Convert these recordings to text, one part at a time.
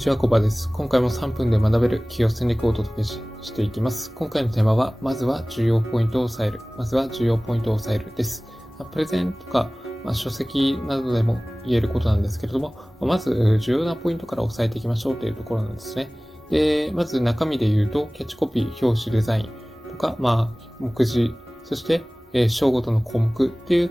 にちは、コバです。今回も3分で学べる企業戦略をお届けしていきます。今回のテーマは、まずは重要ポイントを押さえる。まずは重要ポイントを押さえるです。プレゼンとか、まあ、書籍などでも言えることなんですけれども、まず重要なポイントから押さえていきましょうというところなんですね。で、まず中身で言うと、キャッチコピー、表紙デザインとか、まあ、目次、そして、えー、章ごとの項目っていう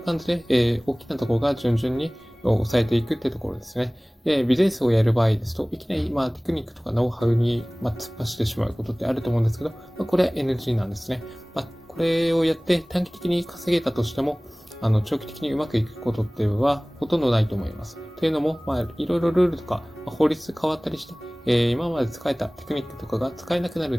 感じで、えー、大きなところが順々にを抑えていくってところですね。で、ビジネスをやる場合ですと、いきなり、まあ、テクニックとかノウハウに、まあ、突っ走ってしまうことってあると思うんですけど、まあ、これは NG なんですね。まあ、これをやって短期的に稼げたとしても、あの、長期的にうまくいくことっていうのは、ほとんどないと思います。というのも、まあ、いろいろルールとか、まあ、法律変わったりして、えー、今まで使えたテクニックとかが使えなくなるっ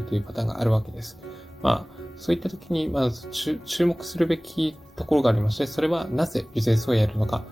ていうパターンがあるわけです。まあ、そういった時に、まず注目するべきところがありまして、それはなぜビジネスをやるのか。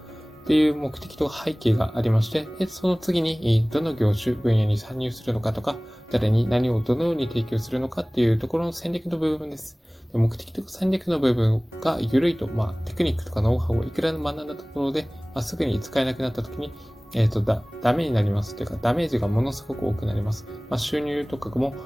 っていう目的と背景がありまして、でその次にどの業種、分野に参入するのかとか、誰に何をどのように提供するのかっていうところの戦略の部分です。で目的と戦略の部分が緩いと、まあ、テクニックとかノウハウをいくら学んだところで、まあ、すぐに使えなくなった時に、えっ、ー、と、だ、ダメになりますというか、ダメージがものすごく多くなります。まあ、収入とかも、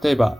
例えば、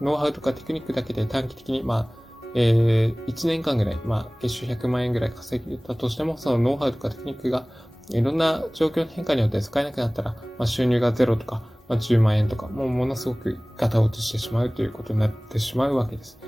ノウハウとかテクニックだけで短期的に、まあ、えー、1年間ぐらい、まあ、月収100万円ぐらい稼げたとしても、そのノウハウとかテクニックが、いろんな状況の変化によって使えなくなったら、まあ、収入がゼロとか、まあ、10万円とか、もうものすごくガタ落ちしてしまうということになってしまうわけです。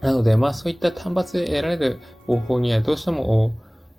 なので、まあそういった単発で得られる方法にはどうしても、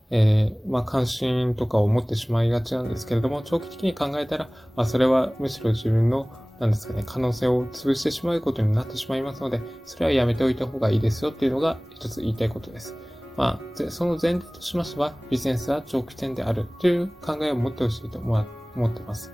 えー、まあ関心とかを持ってしまいがちなんですけれども、長期的に考えたら、まあそれはむしろ自分のなんですかね、可能性を潰してしまうことになってしまいますので、それはやめておいた方がいいですよっていうのが一つ言いたいことです。まあ、その前提としましては、ビジネスは長期戦であるという考えを持ってほしいと思ってます。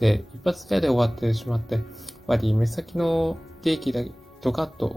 で、一発目で終わってしまって、やっぱり目先の利益だとかと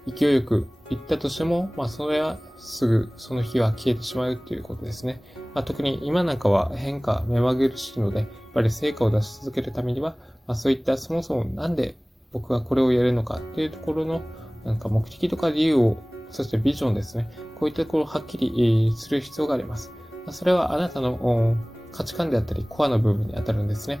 勢いよく行ったとしても、まあそれはすぐその日は消えてしまうということですね。まあ、特に今なんかは変化目まぐるしいので、やっぱり成果を出し続けるためには、まあ、そういったそもそもなんで僕はこれをやるのかっていうところのなんか目的とか理由を、そしてビジョンですね。こういったところをはっきりする必要があります。まあ、それはあなたの価値観であったり、コアの部分に当たるんですね。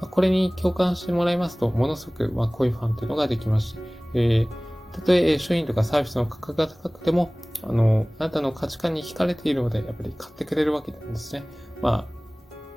まあ、これに共感してもらいますと、ものすごく、まあ、濃いファンというのができまして、えー、たとえ商品とかサービスの価格が高くても、あの、あなたの価値観に惹かれているので、やっぱり買ってくれるわけなんですね。まあ、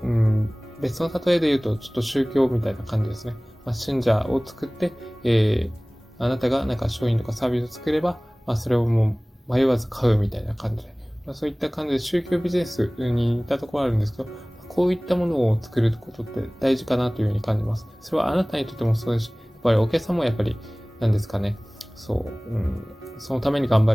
うん、別の例えで言うと、ちょっと宗教みたいな感じですね。まあ、信者を作って、えー、あなたがなんか商品とかサービスを作れば、まあ、それをもう迷わず買うみたいな感じで。まあ、そういった感じで宗教ビジネスに似たところあるんですけど、こういったものを作ることって大事かなというふうに感じます。それはあなたにとってもそうですし、やっぱりお客さんもやっぱり、なんですかね、そう、うん、そのために頑張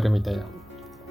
るみたいな。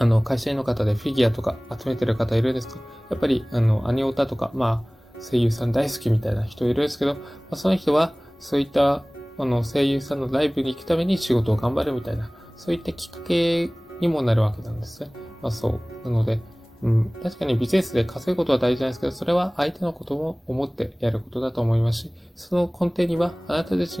あの、会社員の方でフィギュアとか集めてる方いるんですけど、やっぱり、あの、アニオタとか、まあ、声優さん大好きみたいな人いるんですけど、まあ、その人は、そういった、あの、声優さんのライブに行くために仕事を頑張るみたいな、そういったきっかけにもなるわけなんですね。まあそう。なので、うん、確かにビジネスで稼ぐことは大事なんですけど、それは相手のことも思ってやることだと思いますし、その根底には、あなた自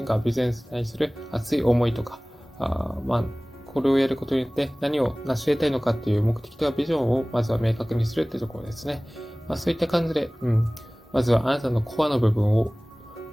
身がビジネスに対する熱い思いとか、あまあ、これをやることによって何を成し得たいのかっていう目的とかビジョンをまずは明確にするってところですね。まあそういった感じで、うん、まずはあなたのコアの部分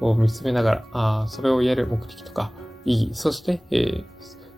を見つめながら、あそれをやる目的とか意義、そして、えー、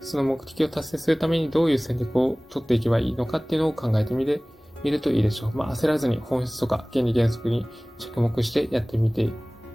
その目的を達成するためにどういう戦略を取っていけばいいのかっていうのを考えてみて、みるといいでしょう。まあ、焦らずに本質とか原理原則に着目してやってみて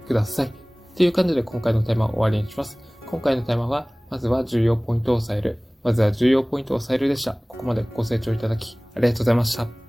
ください。っていう感じで今回のテーマを終わりにします。今回のテーマは、まずは重要ポイントを抑える。まずは重要ポイントを抑えるでした。ここまでご清聴いただき、ありがとうございました。